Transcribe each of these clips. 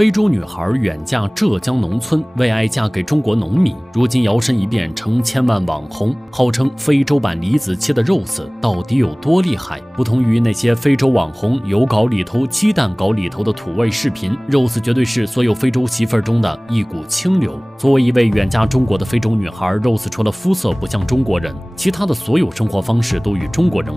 非洲女孩远嫁浙江农村，为爱嫁给中国农民，如今摇身一变成千万网红，号称非洲版李子柒的 Rose 到底有多厉害？不同于那些非洲网红油搞里头、鸡蛋搞里头的土味视频，Rose 绝对是所有非洲媳妇儿中的一股清流。作为一位远嫁中国的非洲女孩，Rose 除了肤色不像中国人，其他的所有生活方式都与中国人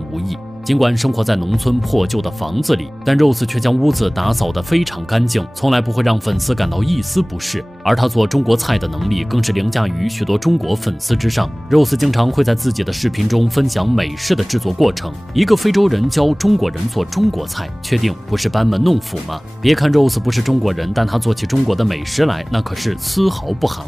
无异。尽管生活在农村破旧的房子里，但 Rose 却将屋子打扫得非常干净，从来不会让粉丝感到一丝不适。而他做中国菜的能力更是凌驾于许多中国粉丝之上。Rose 经常会在自己的视频中分享美式的制作过程。一个非洲人教中国人做中国菜，确定不是班门弄斧吗？别看 Rose 不是中国人，但他做起中国的美食来，那可是丝毫不含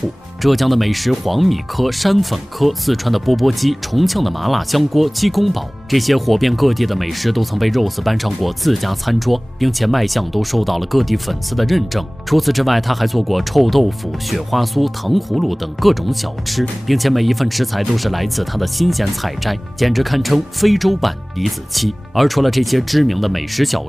糊。浙江的美食黄米科、山粉科，四川的钵钵鸡，重庆的麻辣香锅、鸡公煲。这些火遍各地的美食都曾被 Rose 搬上过自家餐桌，并且卖相都受到了各地粉丝的认证。除此之外，他还做过臭豆腐、雪花酥、糖葫芦等各种小吃，并且每一份食材都是来自他的新鲜采摘，简直堪称非洲版李子柒。而除了这些知名的美食小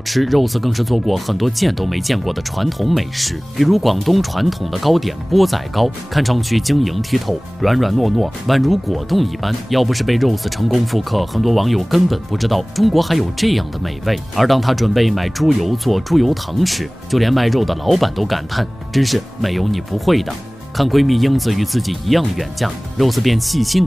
吃，Rose 更是做过很多见都没见过的传统美食，比如广东传统的糕点钵仔糕，看上去晶莹剔透、软软糯糯，宛如果冻一般。要不是被 Rose 成功复刻，很多网友。根本不知道中国还有这样的美味。而当他准备买猪油做猪油糖时，就连卖肉的老板都感叹：“真是没有你不会的。”看闺蜜英子与自己一样远嫁，Rose 便细心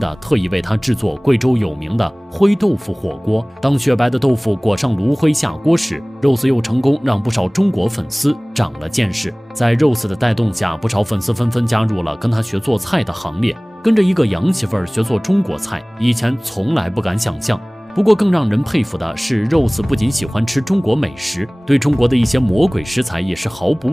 的特意为她制作贵州有名的灰豆腐火锅。当雪白的豆腐裹上炉灰下锅时，Rose 又成功让不少中国粉丝长了见识。在 Rose 的带动下，不少粉丝纷纷加入了跟她学做菜的行列，跟着一个洋媳妇儿学做中国菜，以前从来不敢想象。不过更让人佩服的是，Rose 不仅喜欢吃中国美食，对中国的一些魔鬼食材也是毫不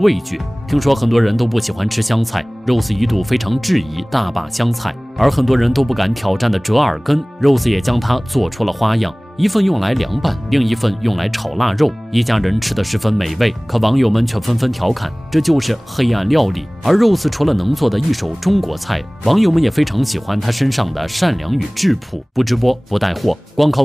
畏惧。听说很多人都不喜欢吃香菜，Rose 一度非常质疑大把香菜，而很多人都不敢挑战的折耳根，Rose 也将它做出了花样。一份用来凉拌，另一份用来炒腊肉，一家人吃的十分美味。可网友们却纷纷调侃，这就是黑暗料理。而 Rose 除了能做的一手中国菜，网友们也非常喜欢她身上的善良与质朴。不直播不带货，光靠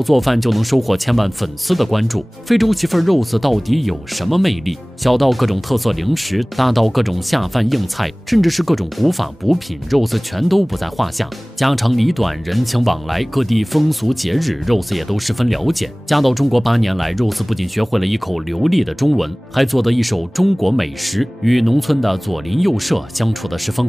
做饭就能收获千万粉丝的关注。非洲媳妇 Rose 到底有什么魅力？小到各种特色零食，大到各种下饭硬菜，甚至是各种古法补品，Rose 全都不在话下。家长里短，人情往来，各地风俗节日，Rose 也都十分。了解嫁到中国八年来，Rose 不仅学会了一口流利的中文，还做得一手中国美食，与农村的左邻右舍相处得十分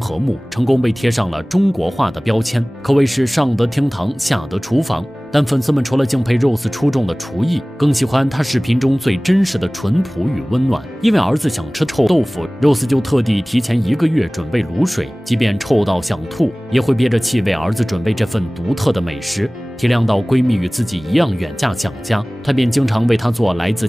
和睦，成功被贴上了中国化的标签，可谓是上得厅堂，下得厨房。但粉丝们除了敬佩 Rose 出众的厨艺，更喜欢她视频中最真实的淳朴与温暖。因为儿子想吃臭豆腐，Rose 就特地提前一个月准备卤水，即便臭到想吐，也会憋着气为儿子准备这份独特的美食。体谅到闺蜜与自己一样远嫁蒋家，她便经常为她做来自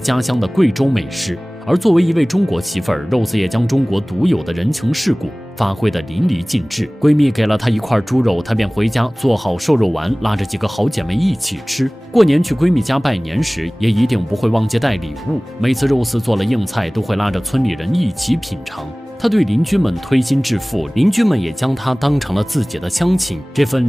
家乡的贵州美食。而作为一位中国媳妇儿，Rose 也将中国独有的人情世故。发挥的淋漓尽致。闺蜜给了她一块猪肉，她便回家做好瘦肉丸，拉着几个好姐妹一起吃。过年去闺蜜家拜年时，也一定不会忘记带礼物。每次肉丝做了硬菜，都会拉着村里人一起品尝。她对邻居们推心置腹，邻居们也将她当成了自己的乡亲。这份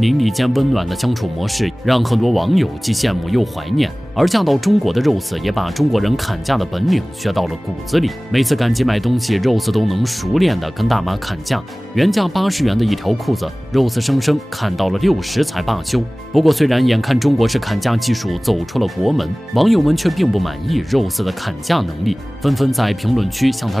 邻里间温暖的相处模式，让很多网友既羡慕又怀念。而嫁到中国的 Rose 也把中国人砍价的本领学到了骨子里。每次赶集买东西，Rose 都能熟练的跟大妈砍价。原价八十元的一条裤子，Rose 生生砍到了六十才罢休。不过，虽然眼看中国式砍价技术走出了国门，网友们却并不满意 Rose 的砍价能力，纷纷在评论区向他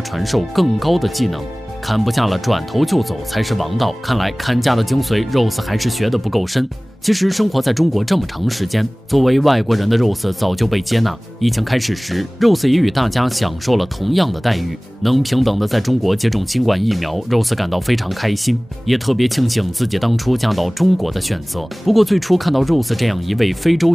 传授更高的技能。砍不下了，转头就走才是王道。看来砍价的精髓，Rose 还是学得不够深。其实生活在中国这么长时间，作为外国人的 Rose 早就被接纳。疫情开始时，Rose 也与大家享受了同样的待遇，能平等的在中国接种新冠疫苗，Rose 感到非常开心，也特别庆幸自己当初嫁到中国的选择。不过最初看到 Rose 这样一位非洲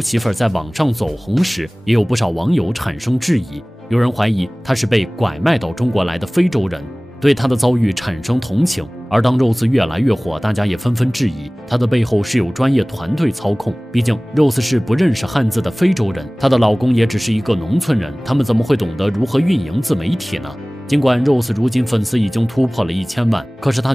媳妇在网上走红时，也有不少网友产生质疑，有人怀疑她是被拐卖到中国来的非洲人。对她的遭遇产生同情，而当 Rose 越来越火，大家也纷纷质疑她的背后是有专业团队操控。毕竟 Rose 是不认识汉字的非洲人，她的老公也只是一个农村人，他们怎么会懂得如何运营自媒体呢？尽管 Rose 如今粉丝已经突破了一千万，可是她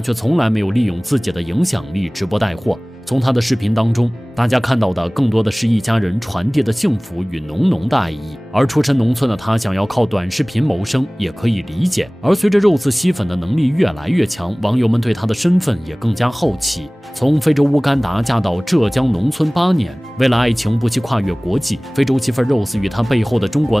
却从来没有利用自己的影响力直播带货。从他的视频当中，大家看到的更多的是一家人传递的幸福与浓浓的爱意。而出身农村的他，想要靠短视频谋生，也可以理解。而随着肉丝吸粉的能力越来越强，网友们对他的身份也更加好奇。从非洲乌干达嫁到浙江农村八年，为了爱情不惜跨越国际，非洲媳妇肉丝与他背后的中国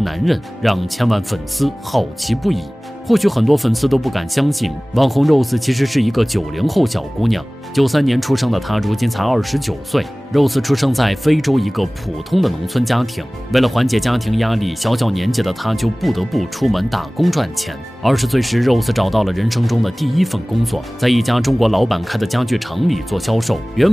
男人，让千万粉丝好奇不已。或许很多粉丝都不敢相信，网红 Rose 其实是一个九零后小姑娘。九三年出生的她，如今才二十九岁。Rose 出生在非洲一个普通的农村家庭，为了缓解家庭压力，小小年纪的她就不得不出门打工赚钱。二十岁时，Rose 找到了人生中的第一份工作，在一家中国老板开的家具厂里做销售。原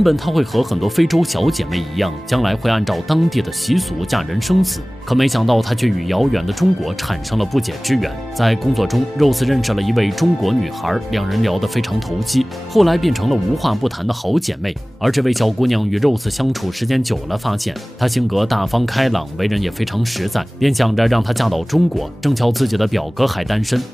本她会和很多非洲小姐妹一样，将来会按照当地的习俗嫁人生子。可没想到，她却与遥远的中国产生了不解之缘。在工作中，Rose 认识了一位中国女孩，两人聊得非常投机，后来变成了无话不谈的好姐妹。而这位小姑娘与 Rose 相处时间久了，发现她性格大方开朗，为人也非常实在，便想着让她嫁到中国。正巧自己的表哥还单身，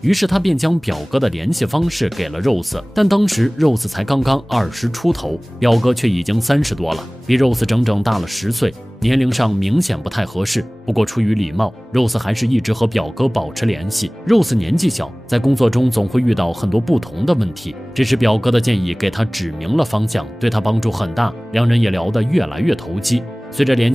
于是她便将表哥的联系方式给了 Rose。但当时 Rose 才刚刚二十出头，表哥却已经三十多了，比 Rose 整整大了十岁。年龄上明显不太合适，不过出于礼貌，Rose 还是一直和表哥保持联系。Rose 年纪小，在工作中总会遇到很多不同的问题，这时表哥的建议给他指明了方向，对他帮助很大。两人也聊得越来越投机。随着联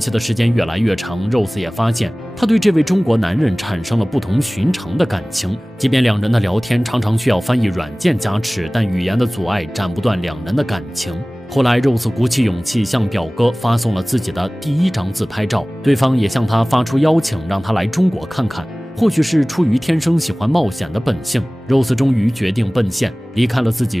系的时间越来越长，Rose 也发现他对这位中国男人产生了不同寻常的感情。即便两人的聊天常常需要翻译软件加持，但语言的阻碍斩不断两人的感情。后来，Rose 鼓起勇气向表哥发送了自己的第一张自拍照，对方也向他发出邀请，让他来中国看看。或许是出于天生喜欢冒险的本性，Rose 终于决定奔现，离开了自己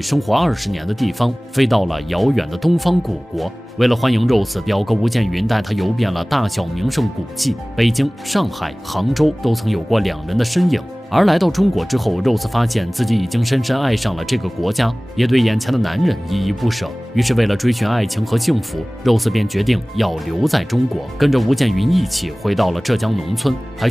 生活二十年的地方，飞到了遥远的东方古国。为了欢迎 Rose，表哥吴建云带他游遍了大小名胜古迹，北京、上海、杭州都曾有过两人的身影。而来到中国之后，Rose 发现自己已经深深爱上了这个国家，也对眼前的男人依依不舍。于是，为了追寻爱情和幸福，Rose 便决定要留在中国，跟着吴建云一起回到了浙江农村，还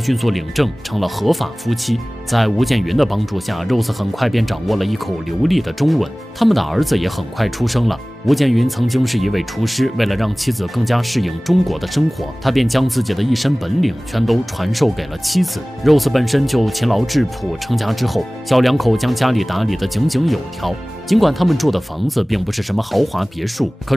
迅速领证成了合法夫妻。在吴建云的帮助下，Rose 很快便掌握了一口流利的中文，他们的儿子也很快出生了。吴建云曾经是一位厨师，为了让妻子更加适应中国的生活，他便将自己的一身本领全都传授给了妻子。Rose 本身就勤劳质朴，成家之后，小两口将家里打理得井井有条。尽管他们住的房子并不是什么豪华别墅，可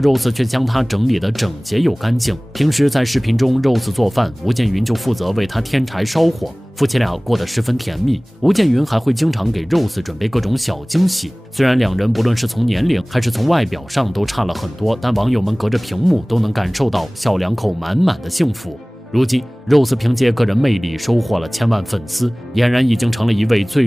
Rose 却将它整理得整洁又干净。平时在视频中，Rose 做饭，吴建云就负责为她添柴烧火，夫妻俩过得十分甜蜜。吴建云还会经常给 Rose 准备各种小惊喜。虽然两人不论是从年龄还是从外表上都差了很多，但网友们隔着屏幕都能感受到小两口满满的幸福。如今，Rose 凭借个人魅力收获了千万粉丝，俨然已经成了一位最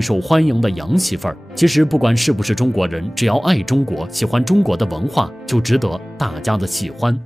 受欢迎的洋媳妇儿。其实，不管是不是中国人，只要爱中国、喜欢中国的文化，就值得大家的喜欢。